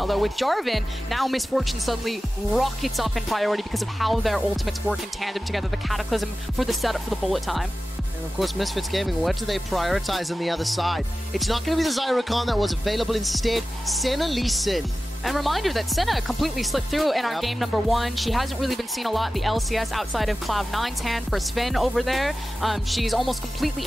Although with Jarvan, now Miss Fortune suddenly rockets up in priority because of how their ultimates work in tandem together, the Cataclysm for the setup for the bullet time. And of course, Misfits Gaming, what do they prioritize on the other side? It's not going to be the Zyra Khan that was available. Instead, Senna Lee Sin. And reminder that Senna completely slipped through in our Yep. game number one. She hasn't really been seen a lot in the LCS outside of Cloud9's hand for Zven over there. Um, she's almost completely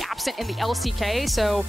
absent in the LCK, so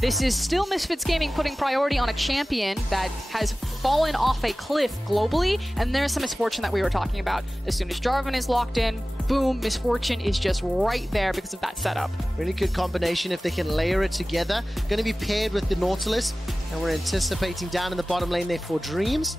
this is still Misfits Gaming putting priority on a champion that has fallen off a cliff globally, and there's some Miss Fortune that we were talking about. As soon as Jarvan is locked in, boom, Miss Fortune is just right there because of that setup. Really good combination if they can layer it together. Going to be paired with the Nautilus, and we're anticipating down in the bottom lane there for Dreams.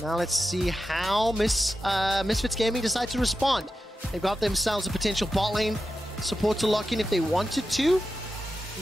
Now let's see how Miss uh, Misfits Gaming decide to respond. They've got themselves a potential bot lane support to lock in if they wanted to.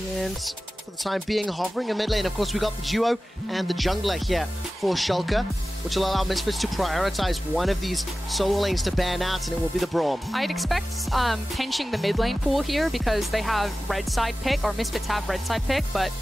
And for the time being, hovering in mid lane. Of course, we got the duo and the jungler here for Schalke, which will allow Misfits to prioritize one of these solo lanes to ban out, and it will be the Braum. I'd expect um, pinching the mid lane pool here because they have red side pick, or Misfits have red side pick, but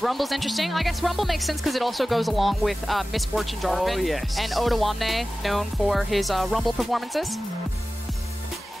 Rumble's interesting. I guess Rumble makes sense because it also goes along with uh, Miss Fortune Jarvan Oh, yes. and Odoamne, known for his uh, Rumble performances.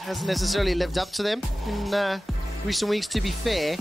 hasn't necessarily lived up to them in uh, recent weeks, to be fair.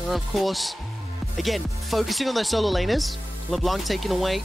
And of course, again, focusing on those solo laners. LeBlanc taken away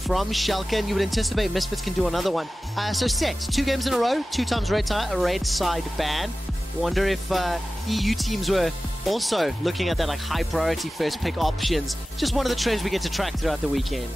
from Schalke, and you would anticipate Misfits can do another one. Uh, so set, two games in a row, two times red, red side ban. Wonder if uh, EU teams were also looking at that like high priority first pick options. Just one of the trends we get to track throughout the weekend.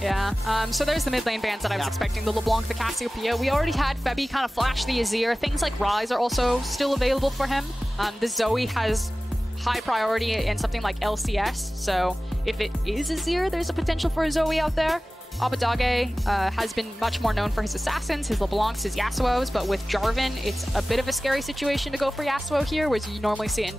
Yeah, um, so there's the mid lane bans that I was Yeah. expecting. The LeBlanc, the Cassiopeia. We already had Febby kind of flash the Azir. Things like Ryze are also still available for him. Um, the Zoe has high priority in something like LCS, so if it is a Azir, there's a potential for a Zoe out there. Abbedagge uh, has been much more known for his assassins, his LeBlancs, his Yasuos, but with Jarvan, it's a bit of a scary situation to go for Yasuo here, whereas you normally see it in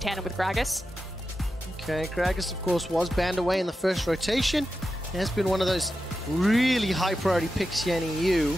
tandem with Gragas. Okay, Gragas, of course, was banned away in the first rotation. He has been one of those really high priority picks here in EU.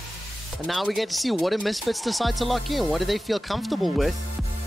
And now we get to see what do Misfits decide to lock in? What do they feel comfortable with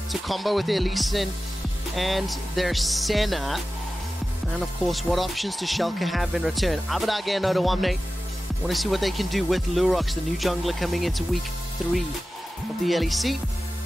to combo with their Sin and their Senna? And of course, what options does Schalke have in return? Abbedagge want to see what they can do with Lurox, the new jungler coming into week three of the LEC.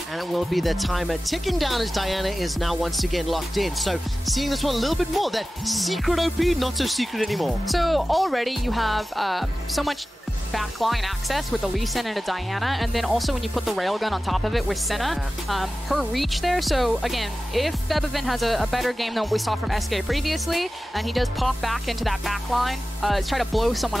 And it will be the timer ticking down as Diana is now once again locked in. So seeing this one a little bit more, that secret OP, not so secret anymore. So already you have um, so much backline access with a Lee Sin and a Diana, and then also when you put the railgun on top of it with Senna, um, her reach there. So again, if Febiven has a, a better game than what we saw from SK previously, and he does pop back into that backline, uh, try to blow someone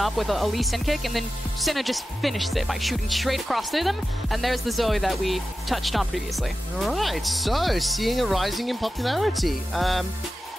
up with a, a Lee Sin kick, and then Senna just finishes it by shooting straight across through them, and there's the Zoe that we touched on previously. All right, so seeing a rising in popularity. Um,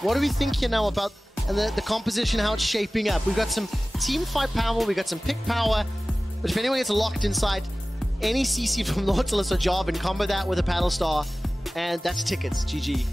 what do we think here now about the, the composition, how it's shaping up? We've got some team fight power, we've got some pick power, but if anyone gets locked inside any CC from Nautilus or Jarvan, combo that with a paddle star, and that's tickets, GG.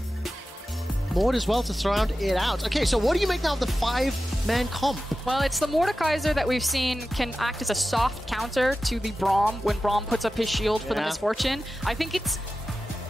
Mord as well to throw it out. Okay, so what do you make now of the five-man comp? Well, it's the Mordekaiser that we've seen can act as a soft counter to the Braum when Braum puts up his shield for the Miss Fortune. I think it's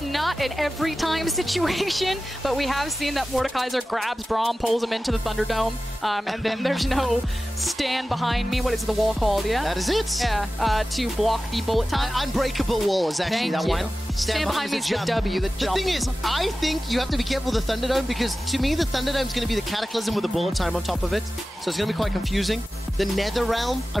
not an every time situation, but we have seen that Mordekaiser grabs Braum, pulls him into the Thunderdome, um, and then there's no stand behind me. What is the wall called? Yeah? That is it. yeah, uh, to block the bullet time. Un- Unbreakable wall is actually Thank that you. one. Stand behind me is the. W, the The thing is, I think you have to be careful with the Thunderdome because to me the Thunderdome is going to be the Cataclysm with a bullet time on top of it, so it's going to be quite confusing. The Nether Realm, I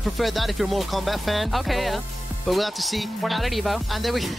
prefer that if you're a Mortal Kombat fan. Okay, yeah. But we'll have to see. We're not at Evo. And then we,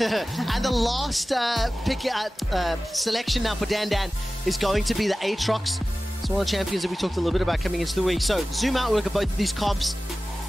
and the last uh, pick uh, uh, selection now for Dan Dan is going to be the Aatrox. It's one of the champions that we talked a little bit about coming into the week. So zoom out, look at both of these comps.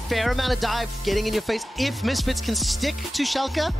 Fair amount of dive getting in your face. If Misfits can stick to Schalke,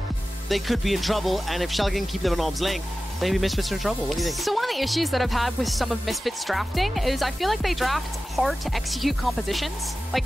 they could be in trouble. And if Schalke can keep them at arm's length, maybe Misfits are in trouble. What do you think? So one of the issues that I've had with some of Misfits drafting is I feel like they draft hard to execute compositions. Like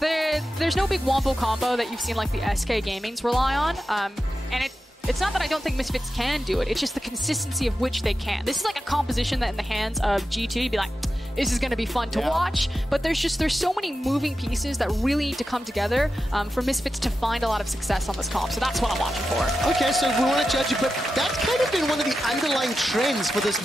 there, there's no big wombo combo that you've seen like the SK Gamings rely on. Um, and it, it's not that I don't think Misfits can do it. It's just the consistency of which they can. This is like a composition that in the hands of G2, you'd be like, this is going to be fun to Yeah. watch. But there's just there's so many moving pieces that really need to come together um, for Misfits to find a lot of success on this comp. So that's what I'm watching for. Okay, so we want to judge it, but that's kind of been one of the underlying trends for this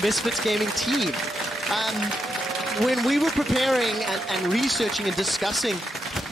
Misfits gaming team. Um, when we were preparing and, and researching and discussing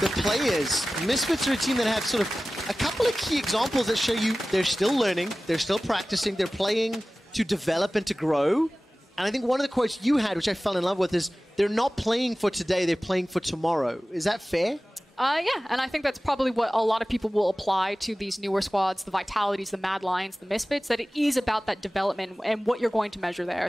the players, Misfits are a team that have sort of a couple of key examples that show you they're still learning, they're still practicing, they're playing to develop and to grow. And I think one of the quotes you had, which I fell in love with, is they're not playing for today, they're playing for tomorrow. Is that fair? Uh, yeah, and I think that's probably what a lot of people will apply to these newer squads, the Vitalities, the Mad Lions, the Misfits, that it is about that development and what you're going to measure there.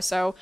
So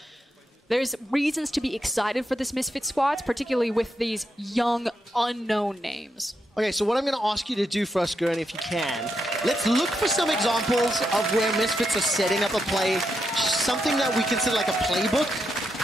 there's reasons to be excited for this Misfit squads, particularly with these young, unknown names. Okay, so what I'm going to ask you to do for us, Gurn, if you can, let's look for some examples of where Misfits are setting up a play, something that we consider like a playbook,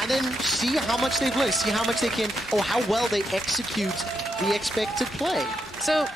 and then see how much they've learned, see how much they can, or how well they execute the expected play. So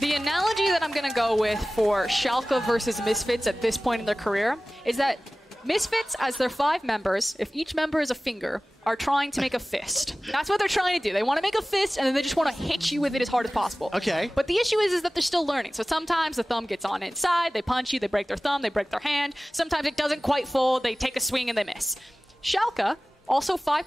the analogy that I'm going to go with for Schalke versus Misfits at this point in their career is that Misfits, as their five members, if each member is a finger, are trying to make a fist. That's what they're trying to do. They want to make a fist, and then they just want to hit you with it as hard as possible. Okay. But the issue is, is that they're still learning. So sometimes the thumb gets on inside, they punch you, they break their thumb, they break their hand. Sometimes it doesn't quite fold, they take a swing and they miss. Schalke, also five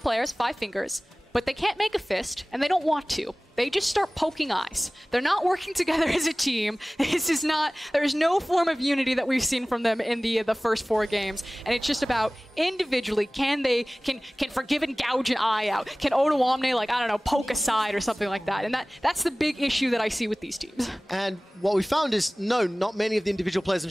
players, five fingers, but they can't make a fist, and they don't want to they just start poking eyes. They're not working together as a team. This is not, there's no form of unity that we've seen from them in the uh, the first four games. And it's just about individually, can they, can can forgive and gouge an eye out? Can Odoamne, like, I don't know, poke a side or something like that? And that that's the big issue that I see with these teams. And what we found is, no, not many of the individual players in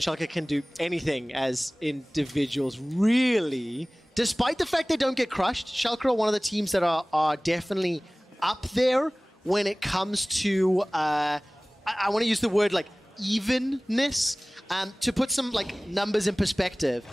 Schalke can do anything as individuals, really. Despite the fact they don't get crushed, Schalke are one of the teams that are, are definitely up there when it comes to, uh, I, I want to use the word like evenness. Um, to put some like numbers in perspective,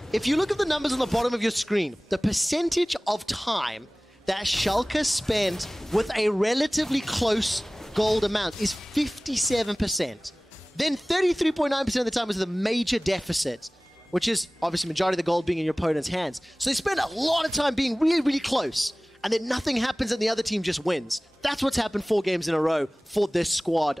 if you look at the numbers on the bottom of your screen, the percentage of time that Schalke spent with a relatively close gold amount is 57%. Then 33.9% of the time was the major deficit, which is obviously majority of the gold being in your opponent's hands. So they spend a lot of time being really, really close and then nothing happens and the other team just wins. That's what's happened four games in a row for this squad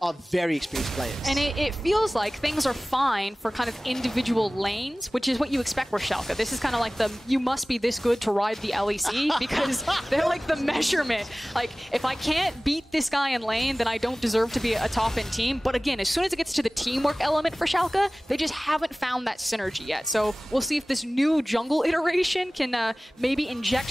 of very experienced players. And it, it, feels like things are fine for kind of individual lanes, which is what you expect for Schalke. This is kind of like the, you must be this good to ride the LEC because they're like the measurement. Like, if I can't beat this guy in lane, then I don't deserve to be a top-end team. But again, as soon as it gets to the teamwork element for Schalke, they just haven't found that synergy yet. So we'll see if this new jungle iteration can uh, maybe inject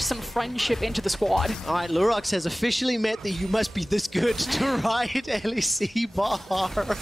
some friendship into the squad squad. All right, Lurox has officially met the you must be this good to ride LEC bar.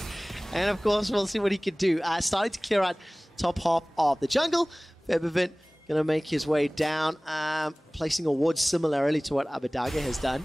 And of course, we'll see what he can do. Uh, starting to clear out top half of the jungle. Febiven going to make his way down, um, placing a ward similarly to what Abbedagge has done.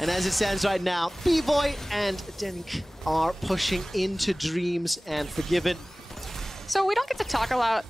And as it stands right now, Bvoy and Denyk are pushing into Dreams and Forgiven. So we don't get to talk about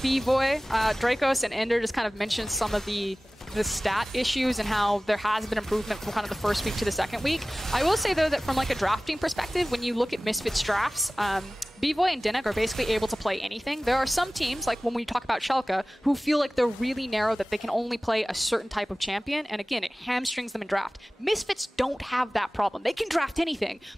Bvoy. Uh, Drakos and Ender just kind of mentioned some of the the stat issues and how there has been improvement from kind of the first week to the second week. I will say, though, that from like a drafting perspective, when you look at Misfits drafts, um, Bvoy and Denyk are basically able to play anything. There are some teams, like when we talk about Schalke, who feel like they're really narrow, that they can only play a certain type of champion, and again, it hamstrings them in draft. Misfits don't have that problem. They can draft anything,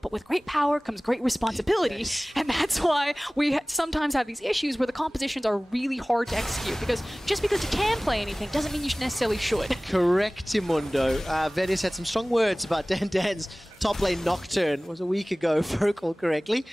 but with great power comes great responsibility, yes. and that's why we sometimes have these issues where the compositions are really hard to execute, because just because you can play anything doesn't mean you necessarily should. Correct, Timundo. Uh, Venice had some strong words about Dan Dan's top lane Nocturne, was a week ago, if I recall correctly.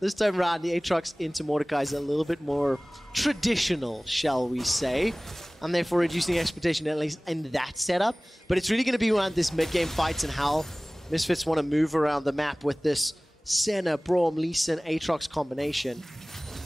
This time around, the Aatrox into Mordecai is a little bit more traditional, shall we say. And therefore reducing expectation at least in that setup. But it's really going to be around this mid-game fights and how Misfits want to move around the map with this Senna, Braum, Lee Sin, Aatrox combination.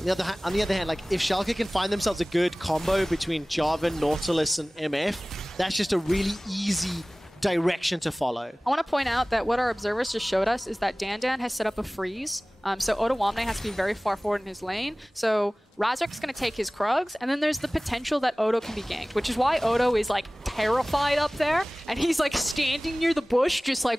On the, other on the other hand, like if Schalke can find themselves a good combo between Jarvan, Nautilus, and MF, that's just a really easy direction to follow. I want to point out that what our observers just showed us is that Dandan has set up a freeze. Um, so Odoamne has to be very far forward in his lane. So Razork is going to take his Krugs, and then there's the potential that Odo can be ganked, which is why Odo is like terrified up there, and he's like standing near the bush, just like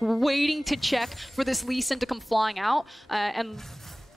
waiting to check for this Lee Sin to come flying out. Uh, and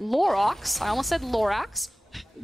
Lurox, I almost said Lorax,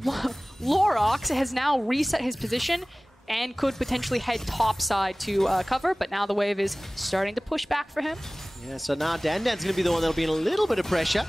Lurox has now reset his position and could potentially head topside to uh, cover, but now the wave is starting to push back for him. Yeah, so now Dandan's going to be the one that'll be in a little bit of pressure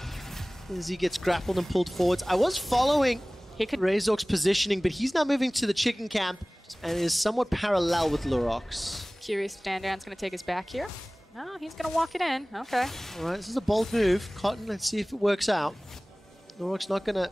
as he gets grappled and pulled forwards. I was following he could Razork's positioning, but he's now moving to the chicken camp and is somewhat parallel with Lurox. Curious if Dan Dan's going to take his back here. No, he's going to walk it in. Okay. All right, this is a bold move. Cotton, let's see if it works out. Norok's not going to...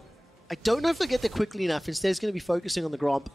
I don't know if they get there quickly enough. Instead, he's going to be focusing on the Gromp.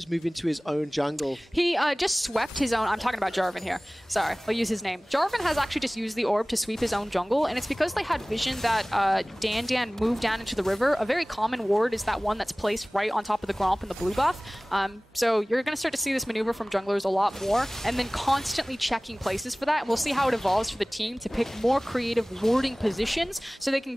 Just move into his own jungle. He uh, just swept his own. I'm talking about Jarvan here. Sorry, I'll use his name. Jarvan has actually just used the orb to sweep his own jungle, and it's because they had vision that uh, Dan Dan moved down into the river. A very common ward is that one that's placed right on top of the Gromp and the blue buff. Um, so you're going to start to see this maneuver from junglers a lot more, and then constantly checking places for that. And we'll see how it evolves for the team to pick more creative warding positions so they can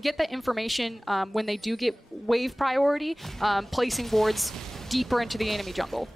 get that information um, when they do get wave priority, um, placing wards deeper into the enemy jungle.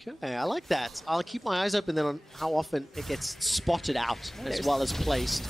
Okay, I like that. I'll keep my eyes open then on how often it gets spotted out as well as placed.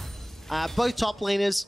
Uh, both top laners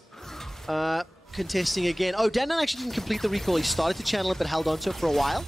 uh, contesting again. Oh, Dandan actually didn't complete the recall. He started to channel it but held onto it for a while.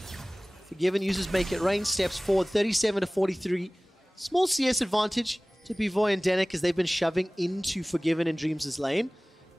Forgiven uses Make It Rain, steps forward 37 to 43. Small CS advantage to Bvoy and Denyk as they've been shoving into Forgiven and Dreams' lane.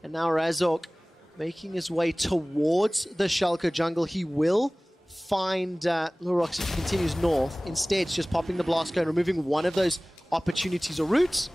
And now Razork making his way towards the Schalke jungle. He will find uh, Lurox if he continues north. Instead, it's just popping the blast cone, removing one of those opportunities or routes.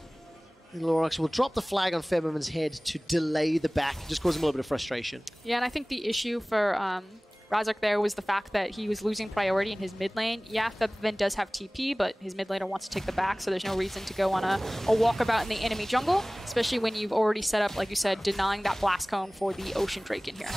And Lurox will drop the flag on Febiven's head to delay the back, just cause him a little bit of frustration. Yeah, and I think the issue for um, Razork there was the fact that he was losing priority in his mid lane. Yeah, Febiven does have TP, but his mid laner wants to take the back, so there's no reason to go on a, a walkabout in the enemy jungle, especially when you've already set up, like you said, denying that blast cone for the Ocean Drake in here.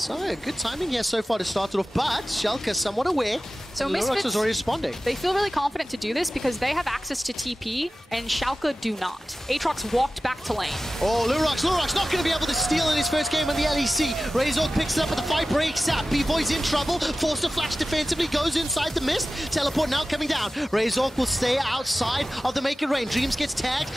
So, good timing here so far to start it off, but Schalke somewhat aware. So Misfits is already responding. They feel really confident to do this because they have access to TP, and Schalke do not. Aatrox walked back to lane. Oh, Lurox, Lurox not going to be able to steal in his first game on the LEC. Razor picks it up, but the fight breaks up. Bvoy's in trouble, forced to flash defensively, goes inside the mist. Teleport now coming down. Razor will stay outside of the Make It Rain. Dreams gets tagged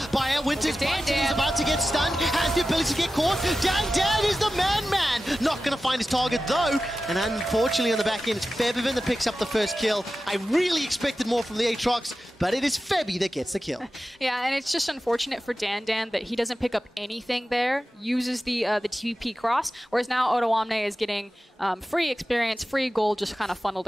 by a Winter's Dan. He's about to get stunned, has the ability to get caught. Dan Dan is the man-man. Not going to find his target, though. And unfortunately on the back end, it's Febiven that picks up the first kill. I really expected more from the Aatrox, but it is Febby that gets the kill. Yeah, and it's just unfortunate for Dan Dan that he doesn't pick up anything there, uses the uh, the TP cross, whereas now Odoamne is getting um, free experience, free gold just kind of funneled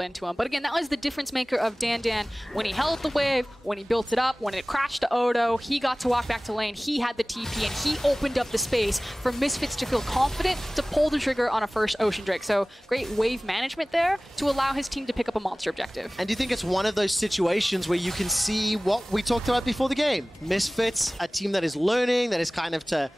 into him. But again, that was the difference maker of Dan Dan when he held the wave, when he built it up, when it crashed to Odo, he got to walk back to lane, he had the TP, and he opened up the space for Misfits to feel confident to pull the trigger on a first Ocean Drake. So great wave management there to allow his team to pick up a monster objective. And do you think it's one of those situations where you can see what we talked about before the game? Misfits, a team that is learning, that is kind of to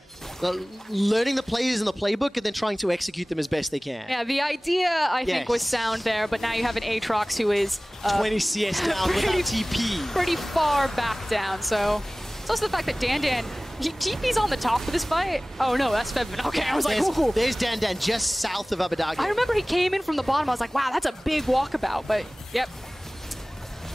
uh, learning the plays in the playbook and then trying to execute them as best they can. Yeah, the idea I think was sound there, but now you have an Aatrox who is uh, 20 CS down without pretty- TP. pretty far back down. So it's also the fact that Dandan Dan TP's on the top of this fight. Oh no, that's Fevin. Okay, I was like, There's, ooh. there's Dan Dan just south of Abbedagge. I remember he came in from the bottom. I was like, wow, that's a big walkabout. But yep.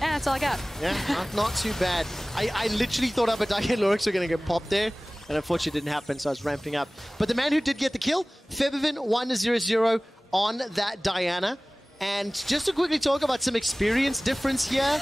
And that's all I got. Yeah, not, not too bad. I, I literally thought Abbedagge and Lurox were going to get popped there, and unfortunately it didn't happen, so I was ramping up. But the man who did get the kill, Febiven 1-0-0 on that Diana. And just to quickly talk about some experience difference here,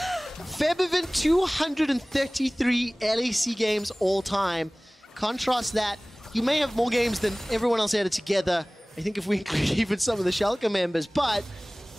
Febiven 233 LEC games all time. Contrast that, you may have more games than everyone else added together. I think if we include even some of the Schalke members, but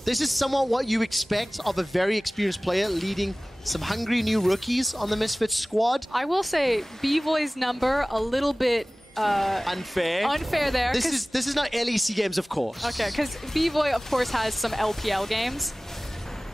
this is somewhat what you expect of a very experienced player leading some hungry new rookies on the Misfits squad. I will say Bvoy's number a little bit uh, Unfair. unfair there. This is this is not LEC games, of course. Okay, because Bvoy, of course, has some LPL games,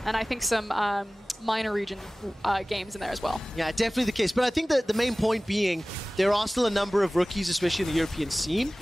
and I think some um, minor region uh, games in there as well. Yeah, definitely the case. But I think that the main point being there are still a number of rookies, especially in the European scene.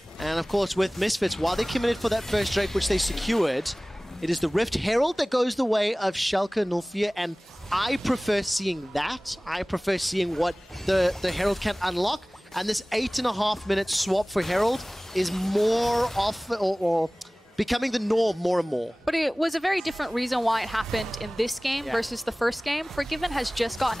And of course, with Misfits, while they committed for that first Drake, which they secured, it is the Rift Herald that goes the way of Schalke Nulfia. And I prefer seeing that. I prefer seeing what the, the Herald can unlock. And this eight and a half minute swap for Herald is more off or, or becoming the norm more and more. But it was a very different reason why it happened in this game Yeah. versus the first game. Forgiven has just gotten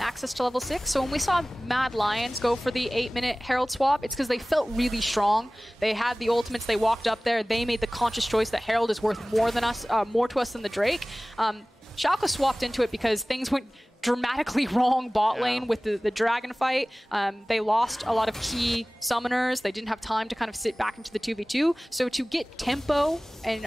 access to level 6, so when we saw Mad Lions go for the 8-minute Herald swap, it's because they felt really strong. They had the ultimates, they walked up there, they made the conscious choice that Herald is worth more than us, uh, more to us than the Drake. Um, Schalke swapped into it because things went dramatically wrong bot Yeah. lane with the, the dragon fight. Um, they lost a lot of key summoners. They didn't have time to kind of sit back into the 2v2. So to get tempo and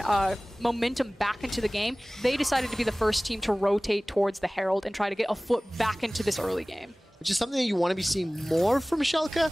uh, momentum back into the game, they decided to be the first team to rotate towards the Herald and try to get a foot back into this early game. which is something that you want to be seeing more from Schalke.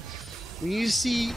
When you see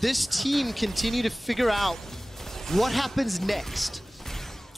this team continue to figure out what happens next.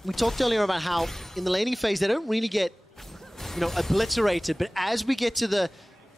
We talked earlier about how in the laning phase they don't really get, you know, obliterated, but as we get to the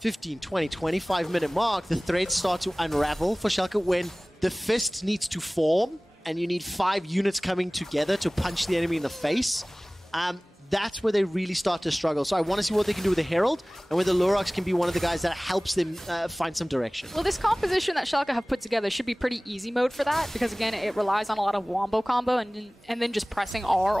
15, 20, 25 minute mark, the threads start to unravel for Schalke when the fist needs to form and you need five units coming together to punch the enemy in the face. Um, that's where they really start to struggle. So I want to see what they can do with the Herald and whether Lurox can be one of the guys that helps them uh, find some direction. Well, this composition that Schalke have put together should be pretty easy mode for that because again, it relies on a lot of wombo combo and and then just pressing R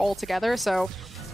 all together. So,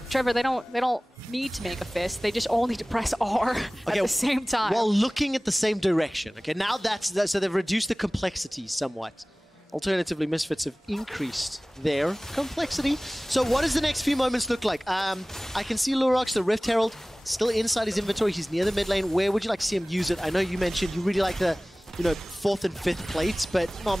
Trevor, they don't they don't need to make a fist. They just all need to press R at the same time. While looking at the same direction. Okay, now that's that, so they've reduced the complexity somewhat. Alternatively, Misfits have increased their complexity. So what does the next few moments look like? Um, I can see Lurox, the Rift Herald, still inside his inventory. He's near the mid lane. Where would you like to see him use it? I know you mentioned you really like the, you know, fourth and fifth plates, but not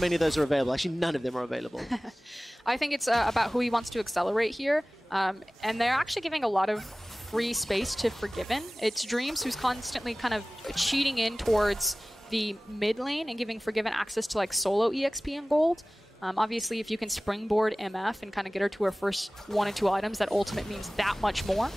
many of those are available. Actually, none of them are available. I think it's uh, about who he wants to accelerate here. Um, and they're actually giving a lot of free space to Forgiven. It's Dreams who's constantly kind of cheating in towards the mid lane and giving Forgiven access to like solo EXP and gold. Um, obviously, if you can springboard MF and kind of get her to her first one and two items, that ultimate means that much more.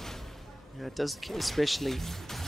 Yeah, it does, especially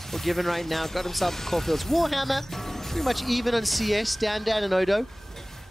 Forgiven right now. Got himself a Caulfield's Warhammer. Pretty much even on CS. Dan, Dan, and Odo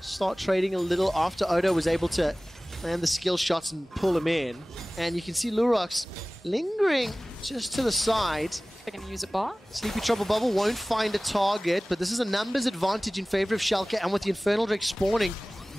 start trading a little after Odo was able to land the skill shots and pull him in. And you can see Lurox lingering just to the side. They're going to use a bar. Sleepy Trouble Bubble won't find a target, but this is a numbers advantage in favor of Schalke. And with the Infernal Drake spawning,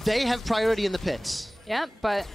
they have priority in the pits. Yeah, but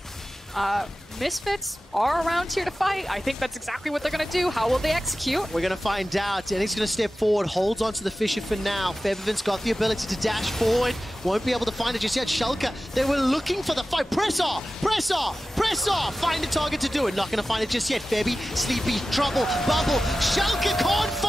uh, Misfits are around here to fight. I think that's exactly what they're going to do. How will they execute? We're going to find out. And he's going to step forward, holds onto the Fissure for now. Febiven's got the ability to dash forward. Won't be able to find it just yet. Schalke, they were looking for the fight. Press off, press off, press off. Find a target to do it. Not going to find it just yet. Febby, Sleepy, Trouble, Bubble. Schalke can't find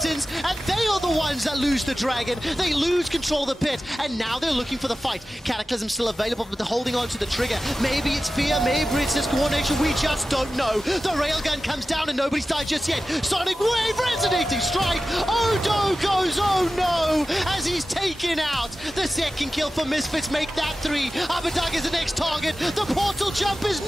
buttons, and they are the ones that lose the dragon. They lose control of the pit, and now they're looking for the fight. Cataclysm still available, but they're holding on to the trigger. Maybe it's fear, maybe it's this coordination. We just don't know. The railgun comes down, and nobody's died just yet. Sonic Wave resonating strike. Oh, Odo goes, oh no, as he's taken out. The second kill for Misfits make that three. Abbedagge is the next target. The portal jump is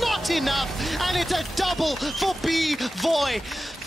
not enough, and it's a double for B Voy.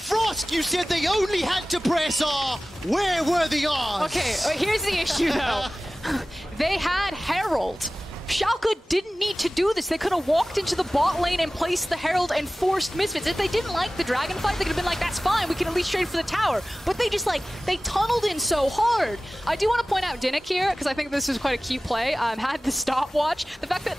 Frost, you said they only had to press R. Where were the R's? Okay, uh, here's the issue though. they had Herald. Schalke didn't need to do this. They could have walked into the bot lane and placed the Herald and forced Misfits. If they didn't like the Dragon fight, they could have been like, that's fine, we can at least trade for the tower. But they just like, they tunneled in so hard. I do want to point out Denyk here, because I think this is quite a cute play. Um, had the stopwatch. The fact that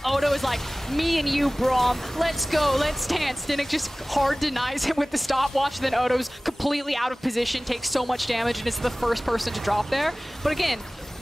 Odo is like, me and you, Braum, let's go, let's dance. Denyk just hard denies him with the stopwatch. Then Odo's completely out of position, takes so much damage, and is the first person to drop there. But again,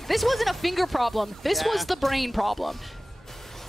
this wasn't a finger problem. This Yeah. was the brain problem.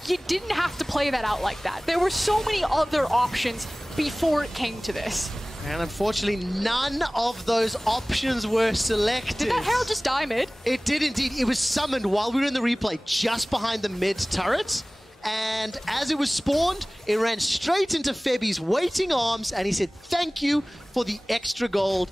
You didn't have to play that out like that. There were so many other options before it came to this. And unfortunately, none of those options were selected. Did that Herald just die mid? It did indeed. It was summoned while we were in the replay, just behind the mid turret. And as it was spawned, it ran straight into Febby's waiting arms, and he said, "Thank you for the extra gold.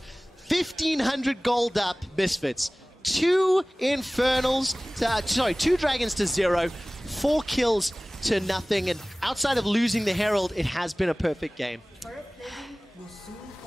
1,500 gold up, Misfits. Two Infernals, to, uh, sorry, two Dragons to zero, four kills to nothing. And outside of losing the Herald, it has been a perfect game.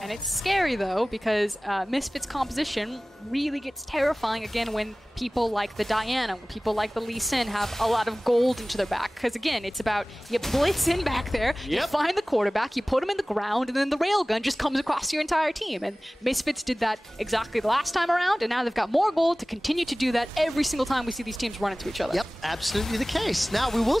And it's scary though, because uh, Misfits composition really gets terrifying again when people like the Diana, when people like the Lee Sin have a lot of gold into their back. Because again, it's about you blitz in back there, you find the quarterback, you put him in the ground, and then the railgun just comes across your entire team. And Misfits did that exactly the last time around, and now they've got more gold to continue to do that every single time we see these teams run into each other. Yep, absolutely the case. Now, we will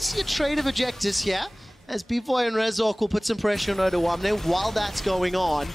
see a trade of objectives here, as Bvoy and Razork will put some pressure on Odoamne. While that's going on,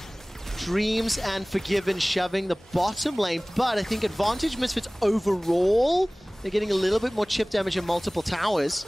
Dreams and Forgiven shoving the bottom lane, but I think advantage Misfits overall. They're getting a little bit more chip damage in multiple towers.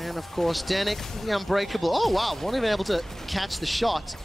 And of course, Denyk, the Unbreakable. Oh wow, wasn't even able to catch the shot.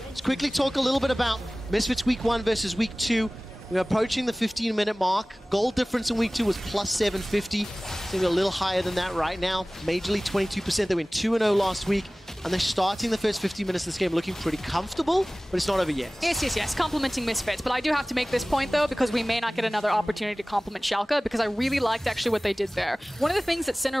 Let's quickly talk a little bit about Misfits week one versus week two. We're approaching the 15 minute mark. Goal difference in week two was plus 750. Maybe a little higher than that right now. Majorly 22%. They went 2 0 last week and they're starting the first 15 minutes of this game looking pretty comfortable, but it's not over yet. Yes, yes, yes. Complimenting Misfits. But I do have to make this point, though, because we may not get another opportunity to compliment Schalke, because I really liked actually what they did there. One of the things that Senna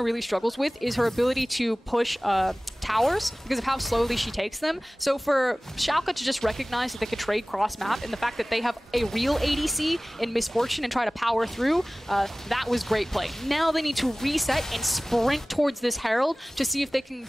really struggles with is her ability to push uh, towers because of how slowly she takes them. So for Schalke to just recognize that they could trade cross-map and the fact that they have a real ADC in Miss Fortune and try to power through, uh, that was great play. Now they need to reset and sprint towards this Herald to see if they can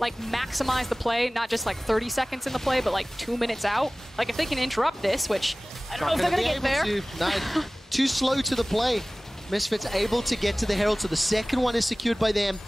like maximize the play, not just like 30 seconds in the play, but like two minutes out. Like if they can interrupt this, which I don't Not know if they're gonna gonna get there. to. No, too slow to the play. Misfits able to get to the Herald, so the second one is secured by them.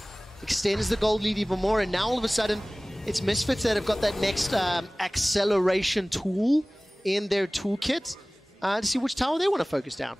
Extends the gold lead even more, and now all of a sudden, it's Misfits that have got that next um, acceleration tool in their toolkit uh, to see which tower they want to focus down.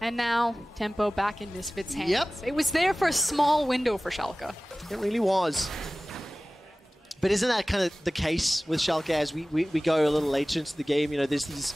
And now tempo back in Misfits' hands. Yep. It was there for a small window for Schalke. It really was. But isn't that kind of the case with Schalke as we, we, we go a little later into the game? You know, there's these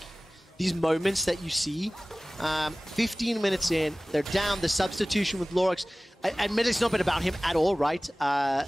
these moments that you see. Um, 15 minutes in, they're down. The substitution with Lurox. I, admit it's not been about him at all, right? Uh,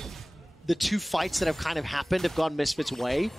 the two fights that have kind of happened have gone Misfits' way.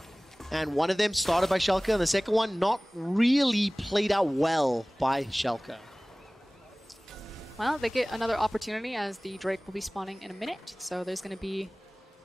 And one of them started by Schalke, and the second one not really played out well by Schalke. Well, they get another opportunity as the Drake will be spawning in a minute. So there's going to be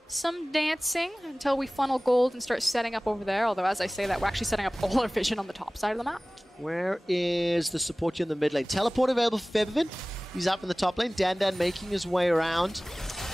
some dancing until we funnel gold and start setting up over there. Although, as I say that, we're actually setting up all our vision on the top side of the map. Where is the support here in the mid lane? Teleport available for Febiven. He's up in the top lane. Dan Dan making his way around.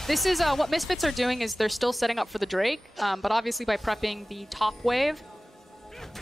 This is uh, what Misfits are doing is they're still setting up for the Drake, um, but obviously by prepping the top wave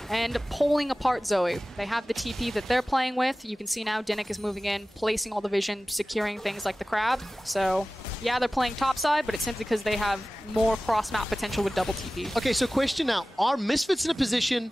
and pulling apart Zoe. They have the TP that they're playing with. You can see now Denyk is moving in, placing all the vision, securing things like the crab. So yeah, they're playing topside, but it's simply because they have more cross-map potential with double TP. Okay, so question now. Are Misfits in a position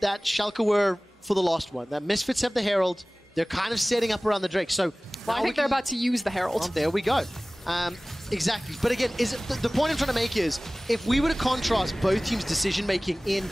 that Schalke were for the last one? That Misfits have the Herald. They're kind of setting up around the Drake. So Well, I think they're about to use the Herald. Oh, there we go. Um, exactly. But again, is it, the, the point I'm trying to make is if we were to contrast both teams' decision making in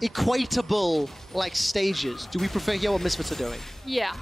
equatable like stages, do we prefer here what Misfits are doing? Yeah.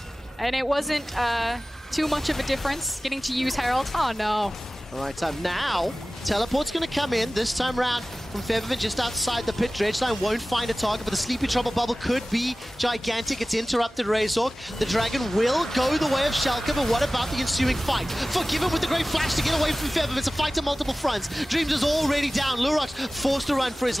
And it wasn't uh, too much of a difference getting to use Herald. Oh no. All right, time now. Teleport's going to come in this time round from Featherman just outside the pit. Dredgeline won't find a target, but the Sleepy Trouble bubble could be gigantic. It's interrupted Razork. The Dragon will go the way of Schalke, but what about the ensuing fight? Forgiven with the great flash to get away from Featherman. It's a fight to multiple fronts. Dreams is already down. Lurox forced to run for his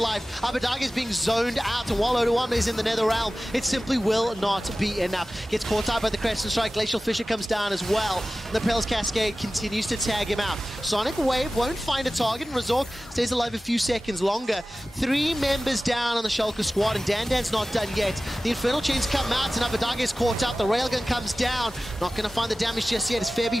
life. Abbedagge is being zoned out, and while Odoamne is in the Nether Realm, it simply will not be enough. Gets caught out by the Crescent Strike. Glacial Fissure comes down as well. The Pale Cascade continues to tag him out. Sonic Wave won't find a target, and Razork stays alive a few seconds longer. Three members down on the Schalke squad, and Dan Dan's not done yet. The Infernal Chains come out, and Abbedagge is caught out. The Railgun comes down. Not going to find the damage just yet as Fairby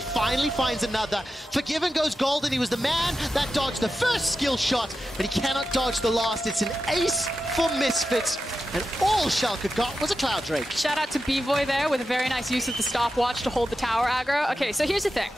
finally finds another. Forgiven goes golden. He was the man that dodged the first skill shot, but he cannot dodge the last. It's an ace for Misfits, and all Schalke got was a Cloud Drake. Shout out to Bvoy there with a very nice use of the stopwatch to hold the tower aggro. Okay, so here's the thing.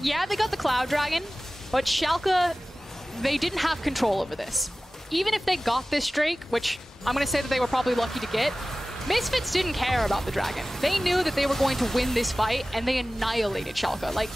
Yeah, they got the Cloud Dragon, but Schalke, they didn't have control over this. Even if they got this Drake, which I'm going to say that they were probably lucky to get, Misfits didn't care about the Dragon. They knew that they were going to win this fight, and they annihilated Schalke. Like,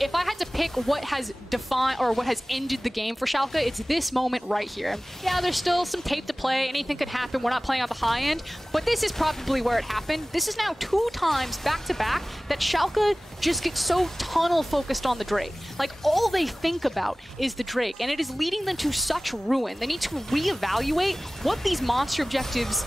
if I had to pick what has defined or what has ended the game for Schalke, it's this moment right here. Yeah, there's still some tape to play. Anything could happen. We're not playing on the high end, but this is probably where it happened. This is now two times back to back that Schalke just gets so tunnel focused on the Drake. Like all they think about is the Drake, and it is leading them to such ruin. They need to reevaluate what these monster objectives.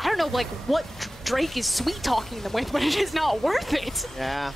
I don't know, like what Drake is sweet talking them with, but it is not worth it. Yeah.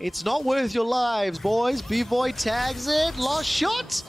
It's not worth your lives, boys. Bvoy tags it. Lost shot.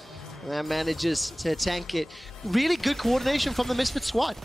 And that manages to tank it. Really good coordination from the Misfit squad.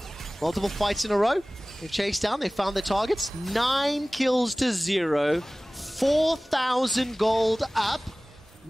Multiple fights in a row. They've chased down. They found their targets. Nine kills to zero. 4,000 gold up.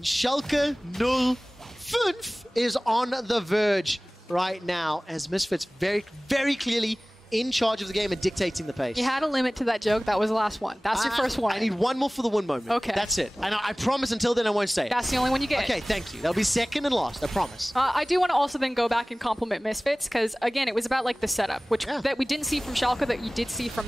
Schalke 05 is on the verge right now as Misfits very, very clearly in charge of the game and dictating the pace. You had a limit to that joke. That was the last one. That's your I- first one. I need one more for the one moment. Okay. That's it. And I, I promise until then I won't say it. That's the only one you get. Okay, thank you. That'll be second and last, I promise. Uh, I do want to also then go back and compliment Misfits because again, it was about like the setup, which Yeah. that we didn't see from Schalke that you did see from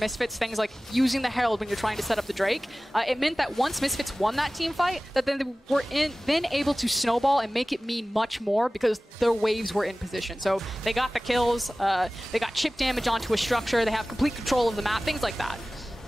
Misfits. Things like using the Herald when you're trying to set up the Drake. Uh, it meant that once Misfits won that team fight, that then they were in then able to snowball and make it mean much more because their waves were in position. So they got the kills, uh, they got chip damage onto a structure, they have complete control of the map, things like that.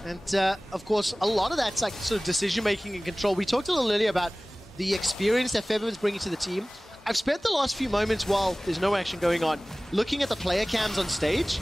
And uh, of course, a lot of that's like sort of decision making and control. We talked a little earlier about the experience that Featherman's bringing to the team. I've spent the last few moments while there's no action going on looking at the player cams on stage.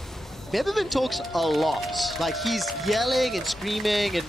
Featherman talks a lot. Like he's yelling and screaming, and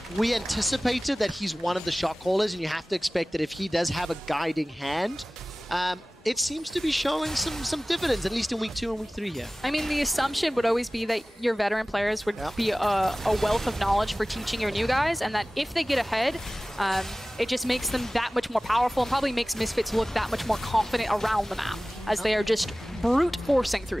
we anticipated that he's one of the shot callers, and you have to expect that if he does have a guiding hand, um, it seems to be showing some some dividends, at least in week two and week three here. I mean, the assumption would always be that your veteran players would Yep. be a, a wealth of knowledge for teaching your new guys, and that if they get ahead, um, it just makes them that much more powerful and probably makes Misfits look that much more confident around the map as they are just brute forcing through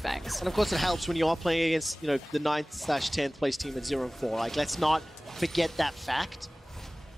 things. And of course, it helps when you are playing against, you know, the 9th slash 10th place team at 0 and 4. Like, let's not forget that fact.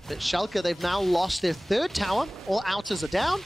That Schalke, they've now lost their third tower. All outers are down.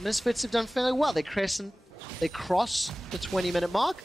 Misfits have done fairly well. They crescent, they cross the 20-minute mark,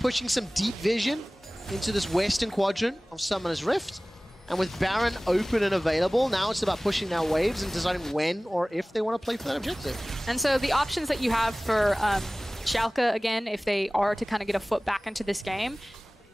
pushing some deep vision into this western quadrant of Summoner's Rift. And with Baron open and available, now it's about pushing their waves and deciding when or if they want to play for that objective. And so the options that you have for um, Schalke, again, if they are to kind of get a foot back into this game,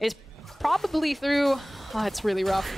is probably through. Oh, it's really rough.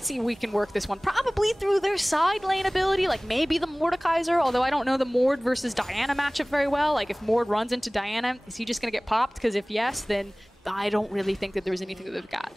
See if we can work this one. Probably through their side lane ability, like maybe the Mordekaiser, although I don't know the Mord versus Diana matchup very well. Like if Mord runs into Diana, is he just going to get popped? Because if yes, then I don't really think that there's anything that they've got.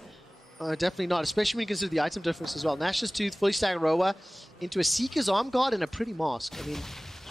Uh, definitely not, especially when you consider the item difference as well. Nash's Tooth, fully staggered Roa, into a Seeker's Arm Guard and a pretty mask. I mean,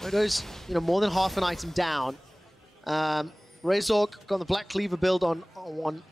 there you know, more than half an item down. Um, Razork got the Black Cleaver build on, on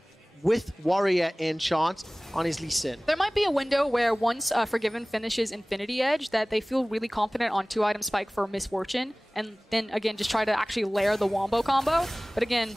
with Warrior Enchant on his Lee Sin. There might be a window where once uh, Forgiven finishes Infinity Edge that they feel really confident on two item spike for Miss Fortune, and then again just try to actually layer the Wombo combo. But again,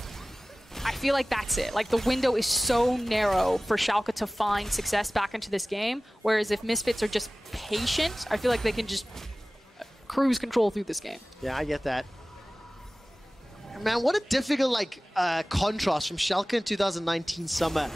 I feel like that's it. Like the window is so narrow for Schalke to find success back into this game. Whereas if Misfits are just patient, I feel like they can just uh, cruise control through this game. Yeah, I get that. Man, what a difficult like uh, contrast from Schalke in 2019 summer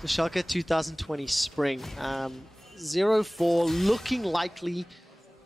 to Schalke 2020 spring. Um, 0-4 looking likely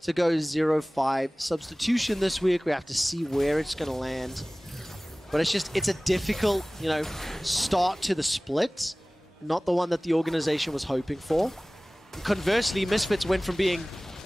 to go 0-5. Substitution this week. We have to see where it's going to land. But it's just, it's a difficult, you know, start to the split. Not the one that the organization was hoping for. Conversely, Misfits went from being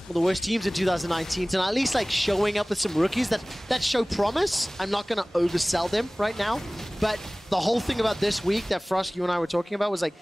of the worst teams in 2019 to at least like showing up with some rookies that, that show promise. I'm not going to oversell them right now. But the whole thing about this week that Frost, you and I were talking about was like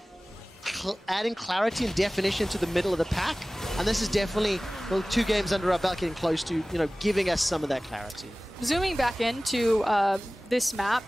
cl adding clarity and definition to the middle of the pack. And this is definitely, well, two games under our belt getting close to, you know, giving us some of that clarity. Zooming back into uh, this map,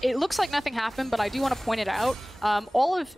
it looks like nothing happened, but I do want to point it out. Um, all of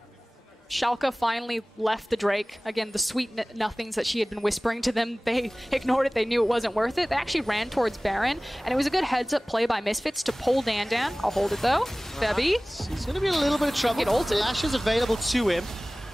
Schalke finally left the Drake. Again, the sweet nothings that she had been whispering to them, they ignored it. They knew it wasn't worth it. They actually ran towards Baron, and it was a good heads-up play by Misfits to pull Dan Dan. I'll hold it, though. Uh-huh. Febby. He's going to be in a little bit of trouble. Get ulted. Lash is available to him.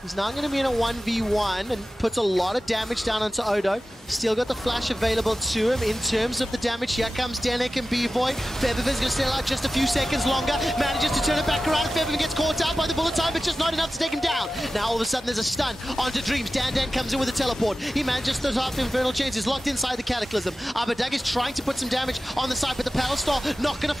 He's now going to be in a 1v1 and puts a lot of damage down onto Odo. Still got the flash available to him in terms of the damage. Here comes Denyk and Bvoy. Febiven's going to stay alive just a few seconds longer. Manages to turn it back around. Feathervin gets caught out by the bullet time, but just not enough to take him down. Now all of a sudden there's a stun onto Dreams. Dan Dan comes in with a teleport. He manages to the Infernal Chains. He's locked inside the Cataclysm. Abbedagge is trying to put some damage on the side, but the Paddle Star not going to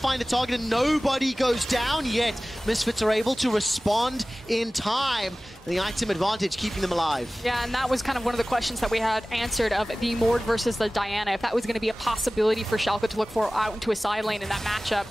find a target and nobody goes down yet. Misfits are able to respond in time. The item advantage keeping them alive. Yeah, and that was kind of one of the questions that we had answered of the Mord versus the Diana, if that was going to be a possibility for Schalke to look for out into a side lane in that matchup.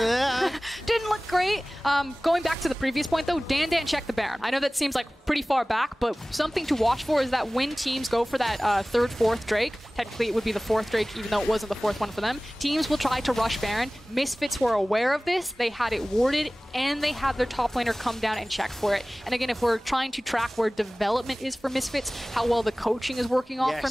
Nah. Yeah. Didn't look great. Um, going back to the previous point, though, Dan Dan checked the Baron. I know that seems like pretty far back, but something to watch for is that when teams go for that uh, third, fourth Drake, technically it would be the fourth Drake, even though it wasn't the fourth one for them, teams will try to rush Baron. Misfits were aware of this. They had it warded, and they had their top laner come down and check for it. And again, if we're trying to track where development is for Misfits, how well the coaching is working off for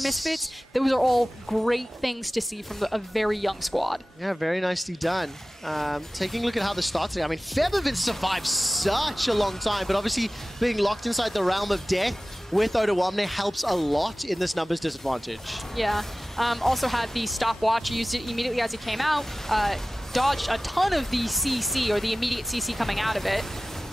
Misfits, those are all great things to see from the, a very young squad. Yeah, very nicely done. Um, taking a look at how the start today. I mean, Febiven survived such a long time, but obviously being locked inside the realm of death with Odoamne helps a lot in this numbers disadvantage. Yeah. Um, also had the stopwatch, used it immediately as he came out, uh, dodged a ton of the CC, or the immediate CC coming out of it.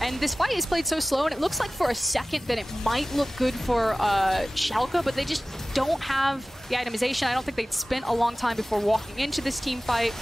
And this fight is played so slow, and it looks like for a second that it might look good for uh, Schalke, but they just don't have the itemization. I don't think they'd spent a long time before walking into this team fight,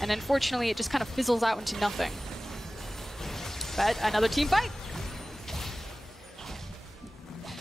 and unfortunately it just kind of fizzles out into nothing. But another team fight.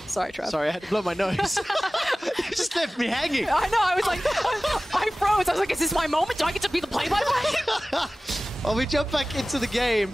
Sorry, Trev. Sorry, I had to blow my nose. you just left me hanging. I know, I was like, I froze. I was like, is this my moment? Do I get to be the play-by-play? well, we jump back into the game.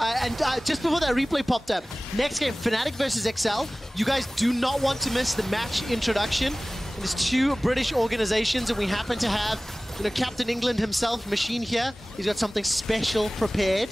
Uh, and uh, just before that replay popped up, next game, Fnatic versus XL. You guys do not want to miss the match introduction. There's two British organizations, and we happen to have, you know, Captain England himself, Machine here. He's got something special prepared,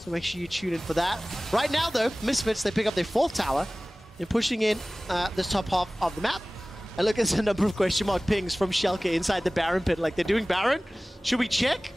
so make sure you tune in for that. Right now, though, Misfits, they pick up their fourth tower. They're pushing in uh, this top half of the map. And look at the number of question mark pings from Schalke inside the Baron pit. Like, they're doing Baron? Should we check?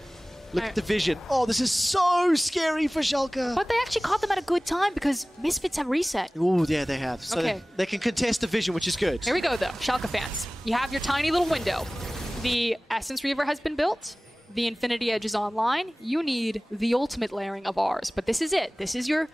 Look at the vision. Oh, this is so scary for Schalke. But they actually caught them at a good time because Misfits have reset. Oh, yeah, they have. So Okay. they, they can contest the vision, which is good. Here we go, though. Schalke fans. You have your tiny little window. The Essence Reaver has been built. The Infinity Edge is online. You need the ultimate layering of ours. But this is it. This is your...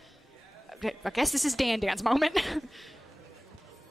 I guess this is DanDan's moment.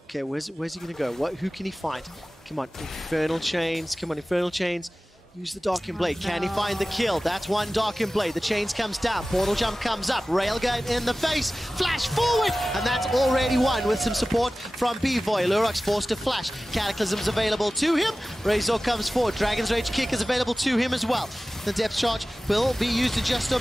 Okay, where's where's he gonna go? What? Who can he find? Come on, Infernal Chains. Come on, Infernal Chains. Use the Darkin Blade. Oh, Can he find the kill? That's one Darkin Blade. The chains comes down. Portal jump comes up. Railgun in the face. Flash forward. And that's already one with some support from Bvoy. Lurox forced to flash. Cataclysm's available to him. Razork comes forward. Dragon's Rage kick is available to him as well. The depth charge will be used in just a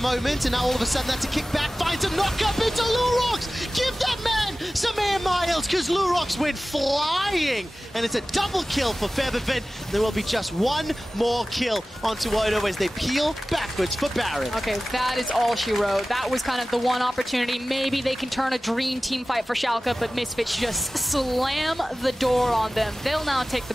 moment. And now all of a sudden that's a kickback. Finds a knock up into Lurox. Give that man some air miles because Lurox went flying. And it's a double kill for Febiven. There will be just one more kill onto Odo as they peel backwards for Baron. okay, that is all she wrote. That was kind of the one opportunity. Maybe they can turn a dream team fight for Schalke, but Misfits just slam the door on them. They'll now take the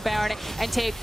Baron and take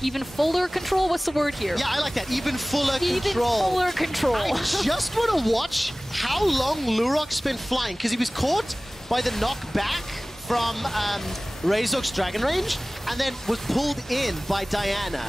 even fuller control. What's the word here? Yeah, I like that. Even fuller Even control. fuller control. I just want to watch how long Lurox's been flying because he was caught by the knockback from um, Razork's Dragon Range and then was pulled in by Diana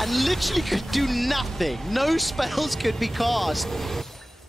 and literally could do nothing. No spells could be cast.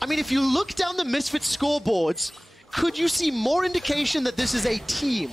I mean, if you look down the Misfits scoreboards, could you see more indication that this is a team?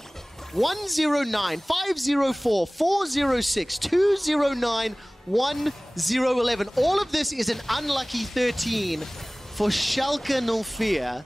109, 504, 406, 209, 1011. All of this is an unlucky 13 for Schalke 04.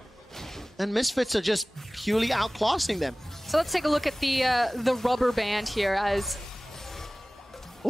And Misfits are just purely outclassing them. So let's take a look at the uh, the rubber band here as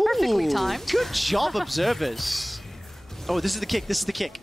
Perfectly timed. Good job, observers. oh, this is the kick. This is the kick.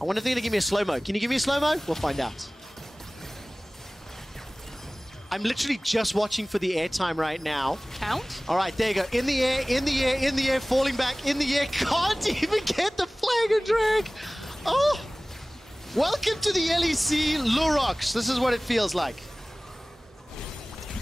I wonder if they're going to give me a slow-mo. Can you give me a slow-mo? We'll find out. I'm literally just watching for the airtime right now. count. All right, there you go. In the air, in the air, in the air, falling back, in the air. Can't even get the flag and drag. Oh! Welcome to the LEC Lurox. This is what it feels like.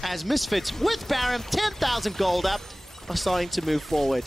As Misfits with Baron, 10,000 gold up, are starting to move forward.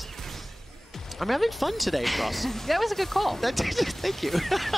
I'm having fun today, Frosk. That was a good call. Thank you.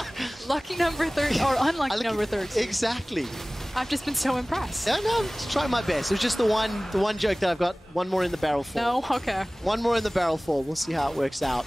Lucky number 30, or unlucky like number it. 13. Exactly. I've just been so impressed. No, no, I'm just trying my best. It was just the one, the one joke that I've got. One more in the barrel for. No? Okay. One more in the barrel for. We'll see how it works out.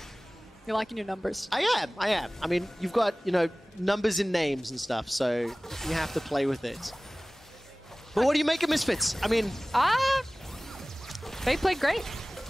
You're liking your numbers. I am. I am. I mean, you've got you know numbers in names and stuff, so you have to play with it. But what do you make of Misfits? I mean, Ah, they played great.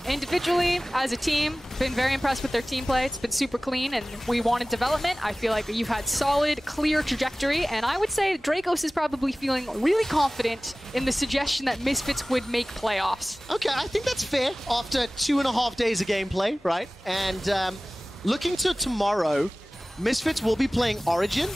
Individually, as a team, been very impressed with their team play. It's been super clean, and we wanted development. I feel like you've had solid, clear trajectory, and I would say Drakos is probably feeling really confident in the suggestion that Misfits would make playoffs. okay, I think that's fair after two and a half days of gameplay, right? And um, looking to tomorrow, Misfits will be playing Origin.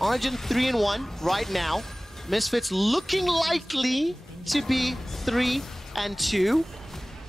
Origin 3 and 1 right now. Misfits looking likely to be 3 and 2.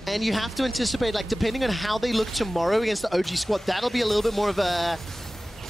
And you have to anticipate, like, depending on how they look tomorrow against the OG squad, that'll be a little bit more of a,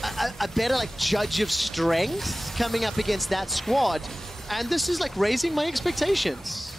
a, a better, like, judge of strength coming up against that squad. And this is, like, raising my expectations.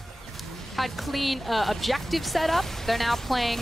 Had clean uh, objective setup. They're now playing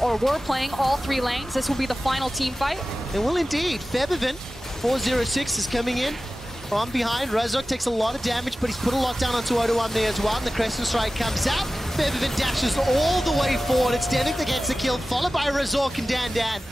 or were playing all three lanes. This will be the final team fight. It will indeed. Febiven, 406 is coming in from behind. Razork takes a lot of damage, but he's put a lockdown onto Odoam there as well. And the Crescent Strike comes out. Febiven dashes all the way forward. It's Denyk that gets the kill, followed by Razork and DanDan.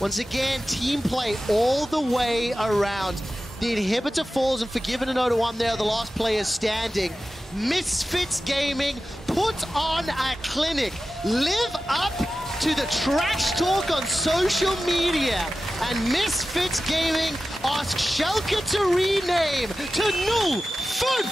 Once again, team play all the way around. The inhibitor falls and FORG1VEN and Odo there, the last players standing. Misfits Gaming put on a clinic. Live up to the trash talk on social media. And Misfits Gaming asks Schalke to rename to Null Fun.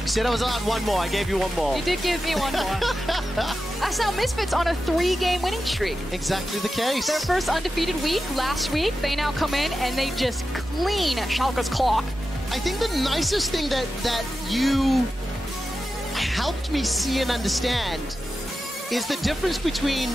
You said I was allowed one more. I gave you one more. You did give me one more. That's now Misfits on a three-game winning streak. Exactly the case. Their first undefeated week last week. They now come in and they just clean Schalke's clock. I think the nicest thing that that you helped me see and understand is the difference between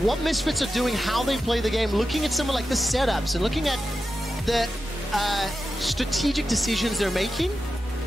what Misfits are doing, how they play the game, looking at some of like the setups and looking at the uh, strategic decisions they're making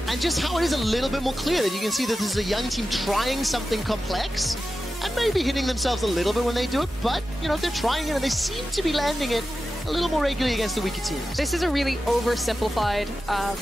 and just how it is a little bit more clear that you can see that this is a young team trying something complex and maybe hitting themselves a little bit when they do it, but, you know, they're trying it and they seem to be landing it a little more regularly against the weaker teams. This is a really oversimplified um,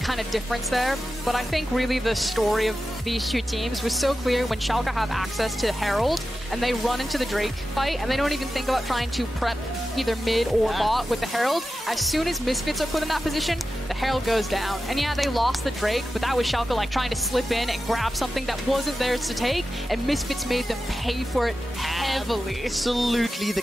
kind of difference there, but I think really the story of these two teams was so clear when Schalke have access to Herald and they run into the Drake fight and they don't even think about trying to prep either mid or bot with the Herald. As soon as Misfits are put in that position, the Herald goes down. And yeah, they lost the Drake, but that was Schalke like trying to slip in and grab something that wasn't theirs to take, and Misfits made them pay for it heavily. Absolutely the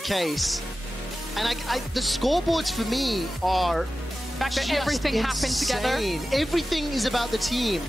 case. And I, I, the scoreboards for me are fact that everything insane. happened together. Everything is about the team.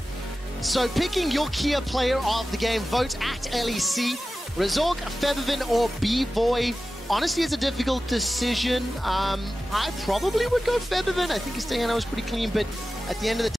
So picking your Kia player of the game, vote at LEC. Razork, Febiven, or Bvoy. Honestly, it's a difficult decision. Um, I probably would go Febiven. I think his Diana was pretty clean, but at the end of the